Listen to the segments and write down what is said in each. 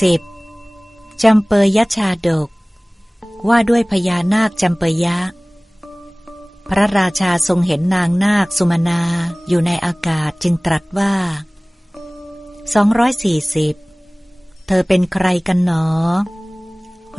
สิบจำเปยยชาดก ว่าด้วยพญานาคจำเปยยะพระราชาทรงเห็นนางนาคสุมนาอยู่ในอากาศจึงตรัสว่า 240 เธอเป็นใครกันหนอ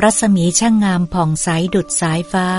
รัศมีช่างงามผ่องใสดุดสายฟ้า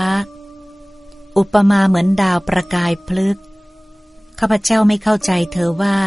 อุปมาเหมือนดาวประกายพลึก ข้าพเจ้าไม่เข้าใจเธอว่า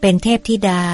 เป็นเทพธิดา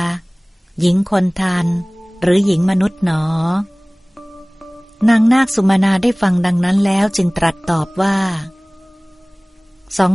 หญิงคนทัน หรือหญิงมนุษย์หนอ นางนาคสุมาณาได้ฟังดังนั้นแล้วจึงตรัสตอบว่า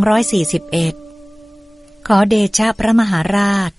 241 ขอเดชะพระมหาราช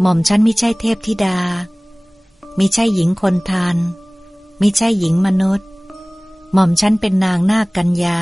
หม่อมฉันม่ใช่เทพธิดา มิใช่หญิงคนทันมิใช่หญิงมนุษย์ หม่อมฉันเป็นนางนาคกัญญา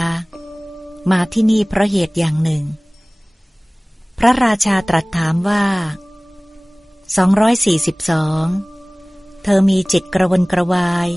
มาที่นี่เพราะเหตุอย่างหนึ่ง พระราชาตรัสถามว่า 242 เธอมีจิตกระวนกระวาย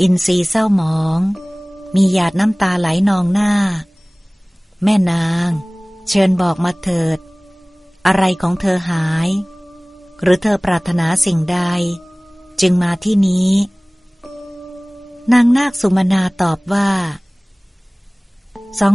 อินทรีย์เศร้าหมอง มีหยาดน้ำตาไหลนองหน้า แม่นาง เชิญบอกมาเถิด อะไรของเธอหาย หรือเธอปรารถนาสิ่งใด จึงมาที่นี้ นางนาคสุมนาตอบว่า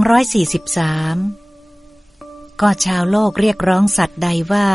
243 ก็ชาวโลกเรียกร้องสัตว์ใดว่า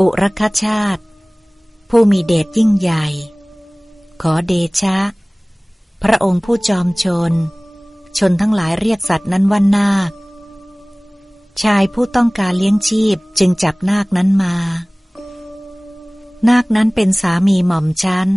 อุรคชาติ ผู้มีเดชยิ่งใหญ่ ขอเดชะ พระองค์ผู้จอมชน ชนทั้งหลายเรียกสัตว์นั้นว่านาค ชายผู้ต้องการเลี้ยงชีพจึงจับนาคนั้นมา นาคนั้นเป็นสามีหม่อมชัน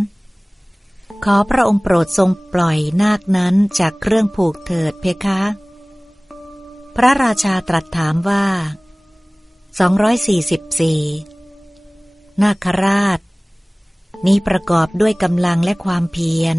ขอพระองค์โปรดทรงปล่อยนาคนั้นจากเครื่องผูกเถิดเพคะ พระราชาตรัสถามว่า 244 นาคราช นี้ประกอบด้วยกำลังและความเพียร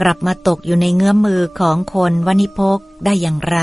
กลับมาตกอยู่ในเงื้อมมือของคนวณิพกได้อย่างไร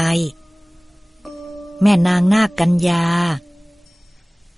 แม่นางนาคกัญญา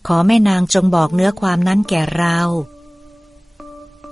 ขอแม่นางจงบอกเนื้อความนั้นแก่เรา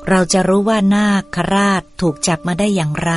เราจะรู้ว่านาคคราชถูกจับมาได้อย่างไร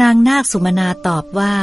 นางนาคสุมนาตอบว่า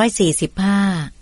245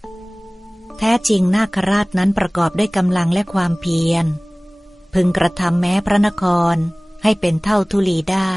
แท้จริงนาคราชนั้นประกอบด้วยกำลังและความเพียร พึงกระทำแม้พระนครให้เป็นเท่าทุลีได้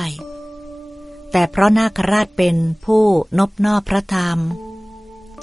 แต่เพราะนาคราชเป็นผู้นบนอบพระธรรม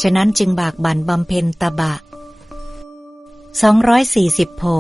ฉะนั้นจึงบากบั่นบำเพ็ญตบะ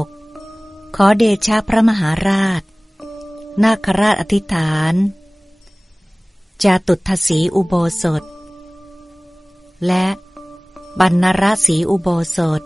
246 ขอเดชะพระมหาราช นาคราชอธิษฐานจาตุทศีอุโบสถ และ บรรณรศีอุโบสถ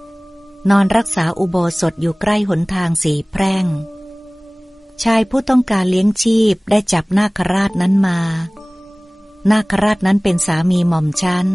นอนรักษาอุโบสถอยู่ใกล้หนทางสีแพร่ง ชายผู้ต้องการเลี้ยงชีพได้จับนาคราชนั้นมา นาคราชนั้นเป็นสามีหม่อมชัน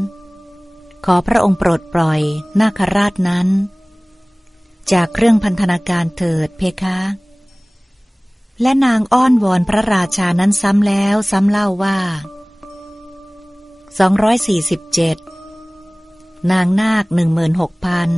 ขอพระองค์โปรดปล่อยนาคราชนั้น จากเครื่องพันธนาการเถิดเพคะ และนางอ้อนวอนพระราชานั้นซ้ำแล้วซ้ำเล่าว่า 247 นางนาคหนึ่งหมื่นหกพัน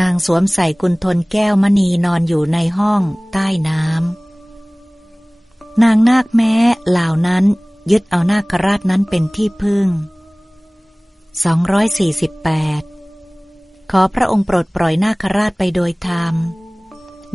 นางสวมใส่กุนทนแก้วมณีนอนอยู่ในห้องใต้น้ำ นางนาคแม้เหล่านั้นยึดเอานาคราชนั้นเป็นที่พึ่ง 248 ขอพระองค์โปรดปล่อยนาคราชไปโดยธรรม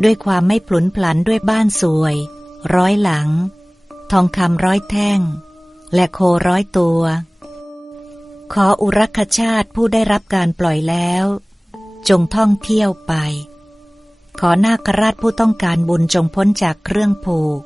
ด้วยความไม่ผลุนผลันด้วยบ้านสวย ร้อยหลัง ทองคำร้อยแท่ง และโคร้อยตัว ขออุรักชาติผู้ได้รับการปล่อยแล้ว จงท่องเที่ยวไป ขอนาคราชผู้ต้องการบุญจงพ้นจากเครื่องผูก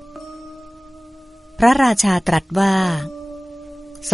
พระราชาตรัสว่า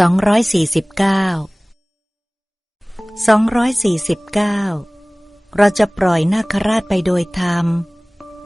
249 249 เราจะปล่อยนาคราชไปโดยธรรม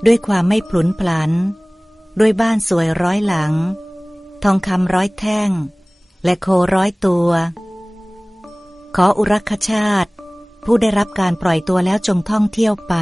ด้วยความไม่ผลุนพลัน ด้วยบ้านสวยร้อยหลัง ทองคำร้อยแท่ง และโคร้อยตัว ขออุรักชาติ ผู้ได้รับการปล่อยตัวแล้วจงท่องเที่ยวไป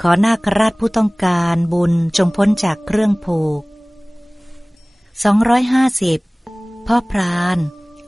ขอนาคราชผู้ต้องการบุญจงพ้นจากเครื่องผูก 250 พ่อพราน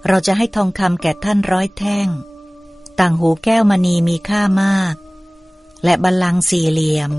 เราจะให้ทองคำแก่ท่านร้อยแท่ง ต่างหูแก้วมณีมีค่ามาก และบัลลังก์สี่เหลี่ยม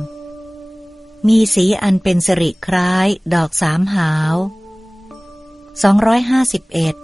มีสีอันเป็นสิริคล้าย ดอกสามหาว 251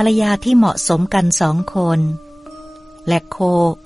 ภรรยาที่เหมาะสมกันสองคน และโค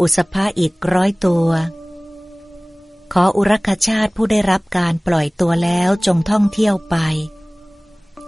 อุสภาอีกร้อยตัว ขออุรักชาติผู้ได้รับการปล่อยตัวแล้วจงท่องเที่ยวไป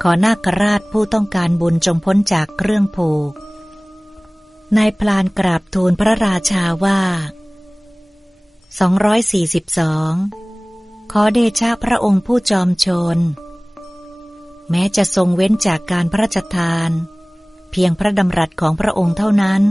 ขอนาคราชผู้ต้องการบุญจงพ้นจากเครื่องผูกนายพลานกราบทูลพระราชาว่า 242 ขอเดชะพระองค์ผู้จอมชน แม้จะทรงเว้นจากการพระราชทาน เพียงพระดำรัสของพระองค์เท่านั้น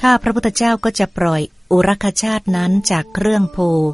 ข้าพระพุทธเจ้าก็จะปล่อยอุรักชาตินั้นจากเครื่องผูก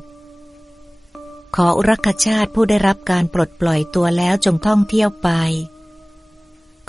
ขออุรักชาติผู้ได้รับการปลดปล่อยตัวแล้วจงท่องเที่ยวไป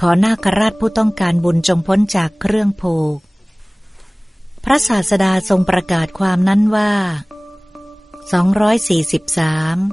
ขอนาคราชผู้ต้องการบุญจงพ้นจากเครื่องผูก พระศาสดาทรงประกาศความนั้นว่า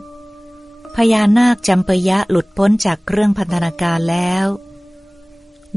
243 พญานาคจำปยะหลุดพ้นจากเครื่องพันธนาการแล้ว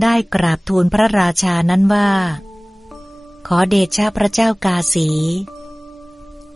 ได้กราบทูลพระราชานั้นว่า ขอเดชะพระเจ้ากาสี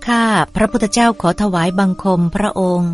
ข้าพระพุทธเจ้าขอถวายบังคมพระองค์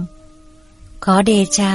ขอเดชะ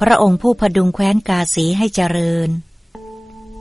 พระองค์ผู้พดุงแคว้นกาสีให้เจริญ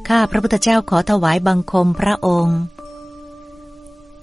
ข้าพระพุทธเจ้าขอถวายบังคมพระองค์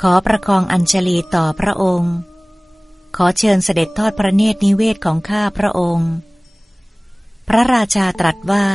ขอประคองอัญชลีต่อพระองค์ ขอเชิญเสด็จทอดพระเนตรนิเวศของข้าพระองค์ พระราชาตรัสว่า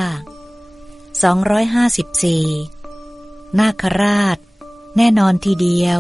254 นาคราช แน่นอนทีเดียว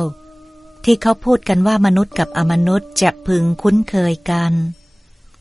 ที่เขาพูดกันว่ามนุษย์กับอมนุษย์จะพึงคุ้นเคยกัน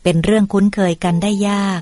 เป็นเรื่องคุ้นเคยกันได้ยาก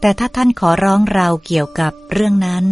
แต่ถ้าท่านขอร้องเราเกี่ยวกับเรื่องนั้น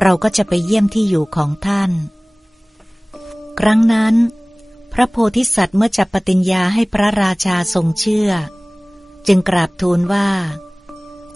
เราก็จะไปเยี่ยมที่อยู่ของท่าน ครั้งนั้น พระโพธิสัตว์เมื่อจับปฏิญญาให้พระราชาทรงเชื่อ จึงกราบทูลว่า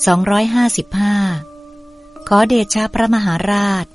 255 ขอเดชะพระมหาราช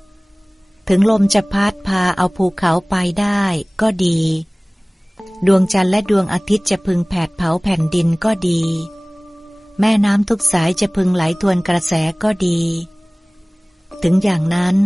ถึงลมจะพัดพาเอาภูเขาไปได้ก็ดี ดวงจันทร์และดวงอาทิตย์จะพึงแผดเผาแผ่นดินก็ดี แม่น้ำทุกสายจะพึงไหลทวนกระแสก็ดี ถึงอย่างนั้น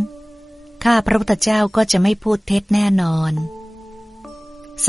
ข้าพระพุทธเจ้าก็จะไม่พูดเท็จแน่นอน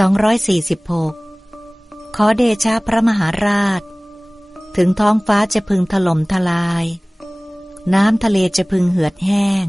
246 ขอเดชะพระมหาราช ถึงท้องฟ้าจะพึงถล่มทลาย น้ำทะเลจะพึงเหือดแห้ง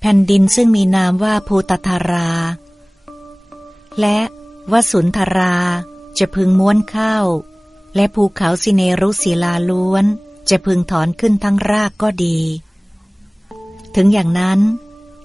แผ่นดินซึ่งมีนามว่าภูตธารา และวสุนธาราจะพึงม้วนเข้า และภูเขาสิเนรุศิลาล้วน จะพึงถอนขึ้นทั้งรากก็ดี ถึงอย่างนั้น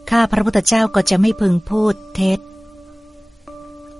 ข้าพระพุทธเจ้าก็จะไม่พึงพูดเท็จ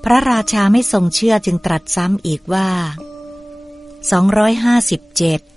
พระราชาไม่ทรงเชื่อจึงตรัสซ้ำอีกว่า 257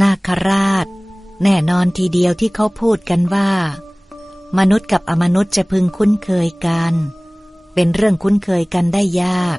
นาคราช แน่นอนทีเดียวที่เขาพูดกันว่า มนุษย์กับอมนุษย์จะพึงคุ้นเคยกัน เป็นเรื่องคุ้นเคยกันได้ยาก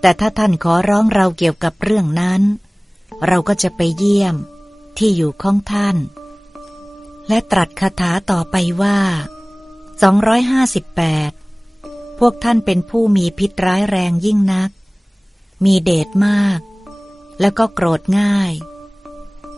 แต่ถ้าท่านขอร้องเราเกี่ยวกับเรื่องนั้น เราก็จะไปเยี่ยมที่อยู่ของท่าน และตรัสคาถาต่อไปว่า 258 พวกท่านเป็นผู้มีพิษร้ายแรงยิ่งนัก มีเดชมาก แล้วก็โกรธง่าย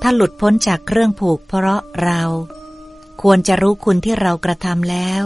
ถ้าหลุดพ้นจากเครื่องผูกเพราะเรา ควรจะรู้คุณที่เรากระทำแล้ว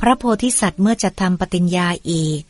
พระโพธิสัตว์เมื่อจะทำปฏิญญาอีก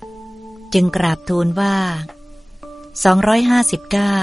จึงกราบทูลว่า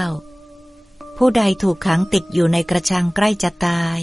259 ผู้ใดถูกขังติดอยู่ในกระชังใกล้จะตาย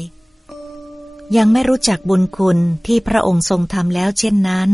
ยังไม่รู้จักบุญคุณที่พระองค์ทรงทำแล้วเช่นนั้น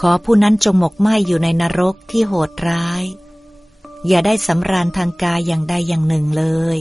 ขอผู้นั้นจงหมกไหมอยู่ในนรกที่โหดร้าย อย่าได้สำราญทางกายอย่างใดอย่างหนึ่งเลย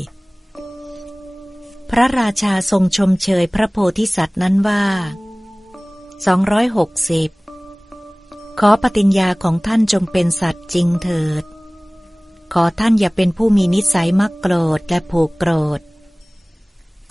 พระราชาทรงชมเชยพระโพธิสัตว์นั้นว่า 260 ขอปฏิญญาของท่านจงเป็นสัตว์จริงเถิด ขอท่านอย่าเป็นผู้มีนิสัยมักโกรธและผูกโกรธ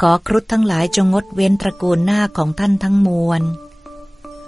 ขอครุฑทั้งหลายจงงดเว้นตระกูลหน้าของท่านทั้งมวล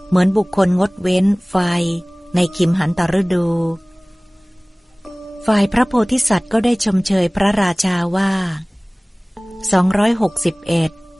เหมือนบุคคลงดเว้นไฟในคิมหันตฤดู ฝ่ายพระโพธิสัตว์ก็ได้ชมเชยพระราชาว่า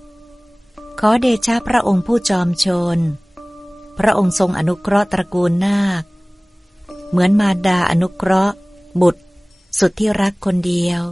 261 ขอเดชะพระองค์ผู้จอมชน พระองค์ทรงอนุเคราะห์ตระกูลนาค เหมือนมาดาอนุเคราะห์ บุตร สุดที่รักคนเดียว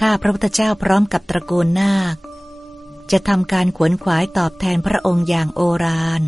ข้าพระพุทธเจ้าพร้อมกับตระกูลนาค จะทำการขวนขวายตอบแทนพระองค์อย่างโอราน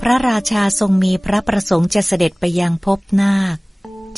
พระราชาทรงมีพระประสงค์จะเสด็จไปยังพบนาค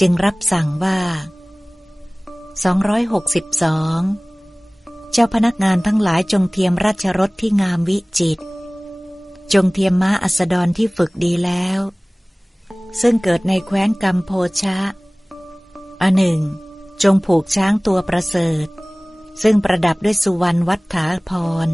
จึงรับสั่งว่า 262 เจ้าพนักงานทั้งหลายจงเทียมราชรถที่งามวิจิต จงเทียมม้าอัสดรที่ฝึกดีแล้ว ซึ่งเกิดในแคว้นกัมโพชะอันหนึ่ง จงผูกช้างตัวประเสริฐ ซึ่งประดับด้วยสุวรรณวัฏฐาพร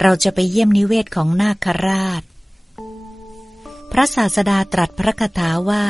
เราจะไปเยี่ยมนิเวศของนาคราช พระศาสดาตรัสพระคาถาว่า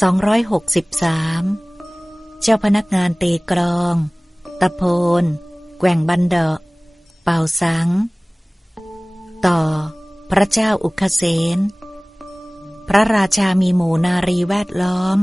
263 เจ้าพนักงานตีกรอง ตะโพน แกว่งบันเดาะเป่าสัง ต่อ พระเจ้าอุคเสน พระราชามีหมู่นารีแวดล้อม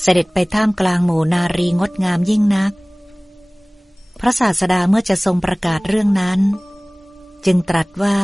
เสด็จไปท่ามกลางหมู่นารีงดงามยิ่งนัก พระศาสดาเมื่อจะทรงประกาศเรื่องนั้น จึงตรัสว่า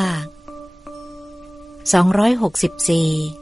264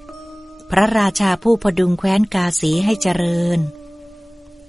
พระราชาผู้พดุงแคว้นกาสีให้เจริญ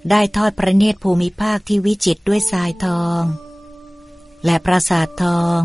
ได้ทอดพระเนตรภูมิภาคที่วิจิตด้วยทรายทอง และปราสาททอง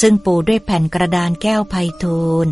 ซึ่งปูด้วยแผ่นกระดานแก้วไพทูล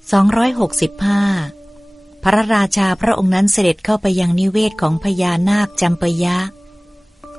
265 พระราชาพระองค์นั้นเสด็จเข้าไปยังนิเวศของพญานาคจำปยะ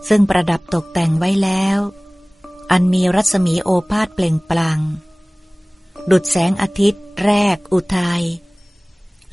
ซึ่งประดับตกแต่งไว้แล้ว อันมีรัศมีโอภาสเปล่งปลัง ดุดแสงอาทิตย์แรกอุทัย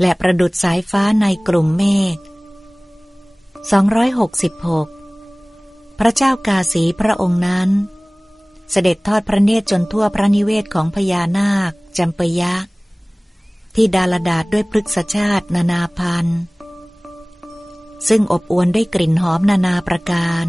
และประดุดสายฟ้าในกลุ่มเมฆ 266 พระเจ้ากาสีพระองค์นั้น เสด็จทอดพระเนตรจนทั่วพระนิเวศของพญานาคจำปยะ ที่ดาลดาษด้วยพฤกษชาตินานาพันธ์ซึ่งอบอวลด้วยกลิ่นหอมนานาประการ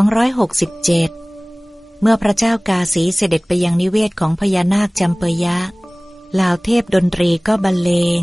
267 เมื่อพระเจ้ากาสีเสด็จไปยังนิเวศของพญานาคจำเปยะลาวเทพดนตรีก็บรรเลง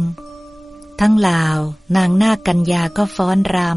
ทั้งลาว นางนาคกัญญาก็ฟ้อนรำ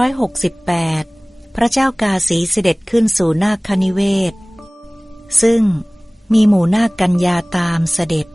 268 พระเจ้ากาสีเสด็จขึ้นสู่นาคคณิเวศ ซึ่งมีหมู่นาคกัญญาตามเสด็จ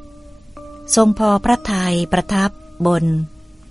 ทรงพอพระทัยประทับบน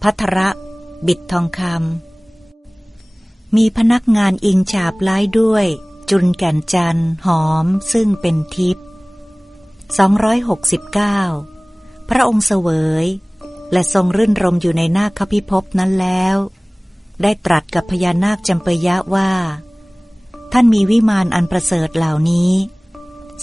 พัทระ บิดทองคำ มีพนักงานอิงฉาบไล้ด้วย จุนแก่นจันหอมซึ่งเป็นทิพย์269 พระองค์เสวย และทรงรื่นรมอยู่ในนาคพิภพนั้นแล้ว ได้ตรัสกับพญานาคจำปยะว่า ท่านมีวิมานอันประเสริฐเหล่านี้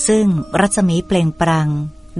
ซึ่งรัศมีเปล่งปรัง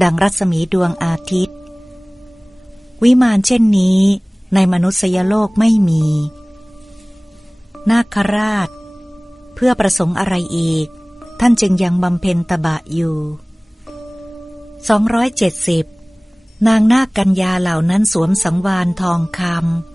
ดังรัศมีดวงอาทิตย์ วิมานเช่นนี้ในมนุษยโลกไม่มี นาคราช เพื่อประสงค์อะไรอีก ท่านจึงยังบำเพ็ญตบะอยู่ 270 นางนาคกัญญาเหล่านั้นสวมสังวานทองค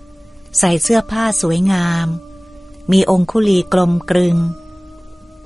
ำใส่เสื้อผ้าสวยงาม มีองคุลีกลมกลึง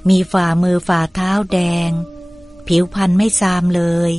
มีฝ่ามือฝ่าเท้าแดง ผิวพรรณไม่ซามเลย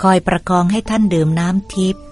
คอยประคองให้ท่านดื่มน้ำทิพย์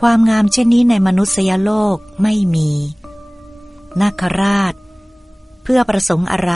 ความงามเช่นนี้ในมนุษยโลกไม่มี นาคราช เพื่อประสงค์อะไร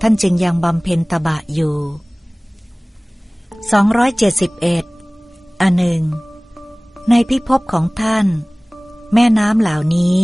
ท่านจึงยังบำเพ็ญตบะอยู่ 271อันหนึ่ง ในพิภพของท่าน แม่น้ำเหล่านี้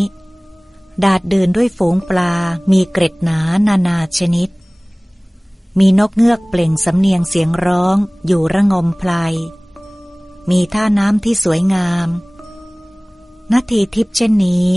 ดาดเดินด้วยฝูงปลา มีเกร็ดหนานานาชนิด มีนกเงือกเปล่งสำเนียงเสียงร้องอยู่ระงมพลายมีท่าน้ำที่สวยงาม นาทีทิพย์เช่นนี้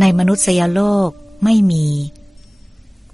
ในมนุษยโลกไม่มี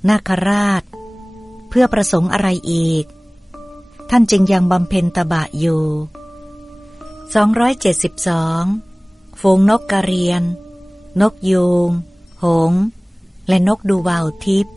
นาคราช เพื่อประสงค์อะไรอีก ท่านจึงยังบำเพ็ญตบะอยู่ 272 ฝูงนกกระเรียน นกยูง หง และนกดูวาวทิพย์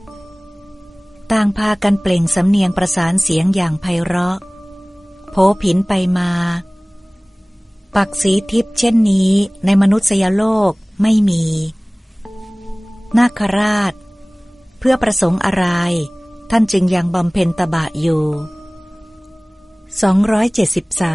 ต่างพากันเปล่งสำเนียงประสานเสียงอย่างไพเราะ โผผินไปมา ปักสีทิพย์เช่นนี้ในมนุษยโลกไม่มี นาคราช เพื่อประสงค์อะไร ท่านจึงยังบำเพ็ญตบะอยู่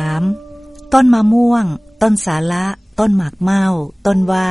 273 ต้นมะม่วง ต้นสาละ ต้นหมากเมาต้นว่า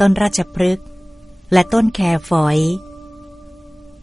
ต้นราชพฤกษ์และต้นแคฝอย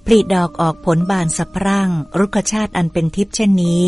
ผลิดอกออกผลบานสะพรั่ง รุกชาติอันเป็นทิพย์เช่นนี้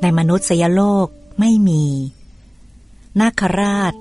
ในมนุษยโลกไม่มี นาคราช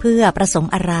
เพื่อประสงค์อะไร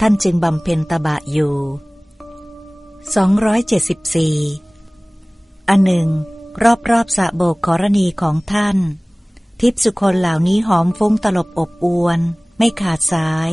ท่านจึงบำเพ็ญตบะอยู่ 274 อันหนึ่ง รอบรอบสะโบกขรณีของท่าน ทิพสุคนเหล่านี้หอมฟุ้งตลบอบอวน ไม่ขาดสาย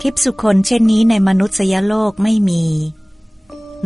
ทิพสุคนเช่นนี้ในมนุษยโลกไม่มี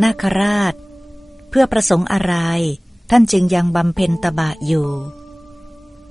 นาคราช เพื่อประสงค์อะไร ท่านจึงยังบำเพ็ญตบะอยู่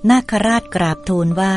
นาคราชกราบทูลว่า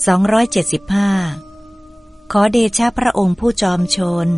275 ขอเดชะพระองค์ผู้จอมชน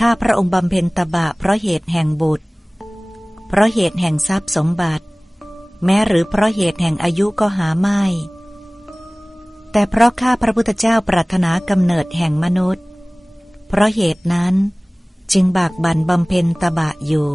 ข้าพระองค์บำเพ็ญตบะเพราะเหตุแห่งบุตร เพราะเหตุแห่งทรัพย์สมบัติ แม้หรือเพราะเหตุแห่งอายุก็หาไม่ แต่เพราะข้าพระพุทธเจ้าปรารถนากำเนิดแห่งมนุษย์ เพราะเหตุนั้นจึงบากบั่นบำเพ็ญตบะอยู่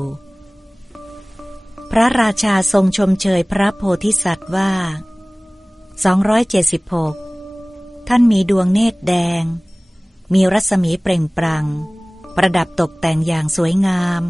พระราชาทรงชมเชยพระโพธิสัตว์ว่า 276 ท่านมีดวงเนตรแดง มีรัศมีเปล่งปรัง ประดับตกแต่งอย่างสวยงาม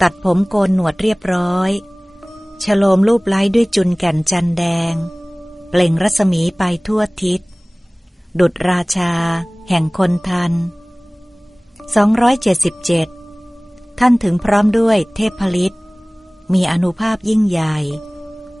ตัดผมโกนหนวดเรียบร้อยฉโลมรูปไล้ด้วยจุนแก่นจันแดง เปล่งรัศมีไปทั่วทิศ ดุดราชา แห่งคนทัน 277 ท่านถึงพร้อมด้วยเทพผลิต มีอนุภาพยิ่งใหญ่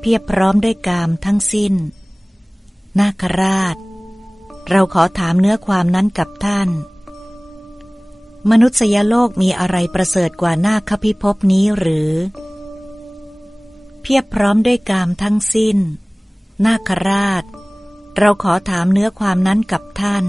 เพียบพร้อมด้วยกามทั้งสิ้น นาคราช เราขอถามเนื้อความนั้นกับท่าน มนุษยโลกมีอะไรประเสริฐกว่านาคพิภพนี้หรือ เพียบพร้อมด้วยกามทั้งสิ้น นาคราช เราขอถามเนื้อความนั้นกับท่าน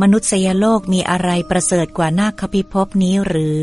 มนุษยโลกมีอะไรประเสริฐกว่านาคพิภพนี้หรือ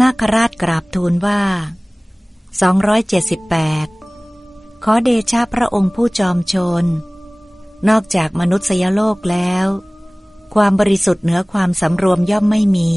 นาคราชกราบทูลว่า 278 ขอเดชะพระองค์ผู้จอมชน นอกจากมนุษยโลกแล้ว ความบริสุทธิ์เหนือความสำรวมย่อมไม่มี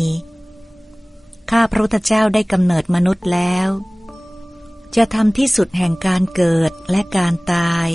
ข้าพระพุทธเจ้าได้กำเนิดมนุษย์แล้ว จะทำที่สุดแห่งการเกิดและการตาย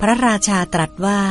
พระราชาตรัสว่า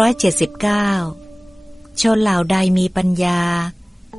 279 ชนเหล่าใดมีปัญญา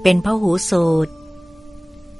เป็นพหูสูตร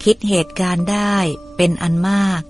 คิดเหตุการณ์ได้เป็นอันมาก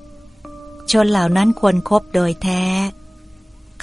ชนเหล่านั้นควรครบโดยแท้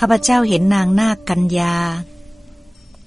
ข้าพเจ้าเห็นนางนาคกัญญา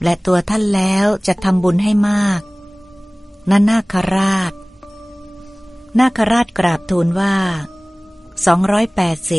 และตัวท่านแล้วจะทำบุญให้มากนั่นนาคราช นาคราชกราบทูลว่า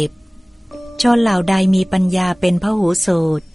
280 ชนเหล่าใดมีปัญญาเป็นพระหูสูตร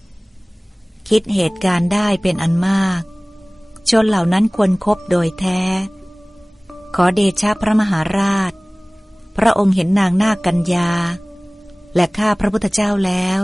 คิดเหตุการณ์ได้เป็นอันมาก ชนเหล่านั้นควรครบโดยแท้ ขอเดชะพระมหาราช พระองค์เห็นนางนาคกัญญาและข้าพระพุทธเจ้าแล้ว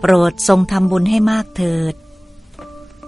โปรดทรงทำบุญให้มากเถิด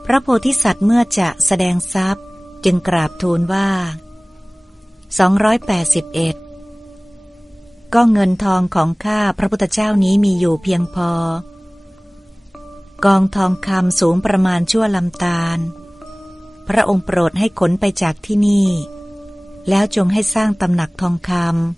พระโพธิสัตว์เมื่อจะแสดงทรัพย์จึงกราบทูลว่า 281 ก็เงินทองของข้าพระพุทธเจ้านี้มีอยู่เพียงพอ กองทองคำสูงประมาณชั่วลำตาล พระองค์โปรดให้ขนไปจากที่นี่ แล้วจงให้สร้างตำหนักทองค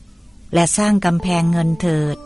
ำและสร้างกำแพงเงินเถิด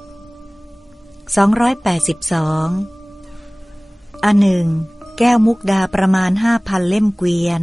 282 อันหนึ่ง แก้วมุกดาประมาณห้าพันเล่มเกวียน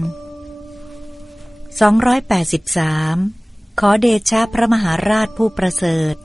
283 ขอเดชะพระมหาราชผู้ประเสริฐ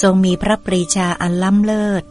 ทรงมีพระปรีชาอันล้ำเลิศ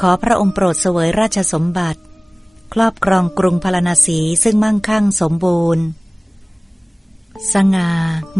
ขอพระองค์โปรดเสวยราชสมบัติ ครอบครองกรุงพาราณสีซึ่งมั่งคั่งสมบูรณ์ สง่า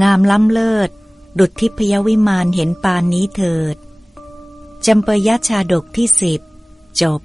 งามล้ำเลิศ ดุจทิพยวิมานเห็นปานนี้เถิด จำเปยยชาดกที่สิบจบ